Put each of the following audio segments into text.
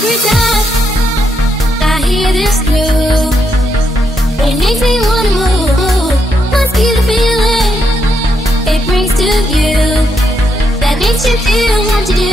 Every time I hear this it makes me wanna move. Must be the feeling it brings to you that makes you feel what do.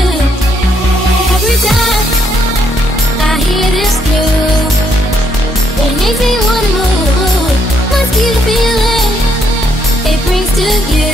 Every time I hear this it makes me wanna move. Must be the feeling it brings to you.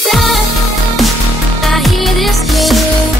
time I hear this tune,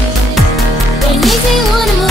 it makes me wanna.